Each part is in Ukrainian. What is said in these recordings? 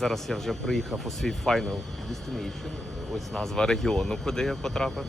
Зараз я вже приїхав у свій Final Destination, ось назва регіону, куди я потрапив,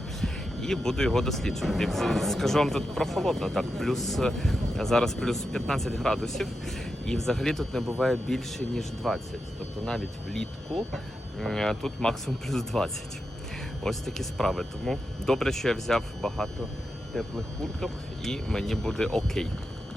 і буду його досліджувати. Скажу вам тут прохолодно, так, плюс е, зараз плюс 15 градусів, і взагалі тут не буває більше ніж 20. Тобто навіть влітку е, тут максимум плюс 20. Ось такі справи. Тому добре, що я взяв багато теплих курток, і мені буде окей.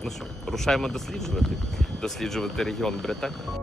Ну що, рушаємо досліджувати, досліджувати регіон Британії.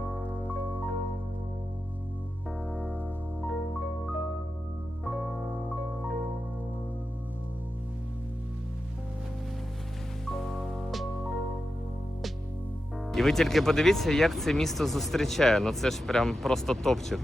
І ви тільки подивіться, як це місто зустрічає. Ну це ж прям просто топчик.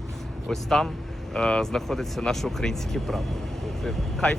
Ось там е, знаходиться наш український прапор. Це кайф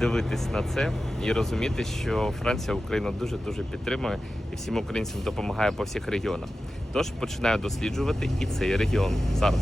дивитись на це і розуміти, що Франція Україну дуже дуже підтримує і всім українцям допомагає по всіх регіонах. Тож починаю досліджувати і цей регіон зараз.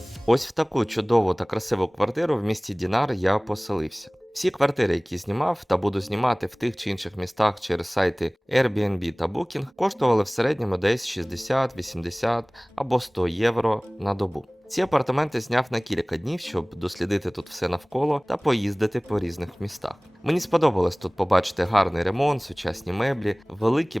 Ось в таку чудову та красиву квартиру в місті Дінар я поселився. Всі квартири, які знімав та буду знімати в тих чи інших містах через сайти Airbnb та Booking, коштували в середньому десь 60, 80 або 100 євро на добу. Ці апартаменти зняв на кілька днів, щоб дослідити тут все навколо та поїздити по різних містах. Мені сподобалось тут побачити гарний ремонт, сучасні меблі, великі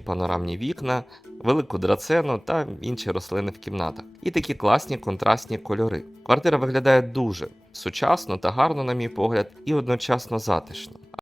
панорамні вікна, велику драцену та інші рослини в кімнатах. І такі класні контрастні кольори. Квартира виглядає дуже сучасно та гарно, на мій погляд, і одночасно затишно.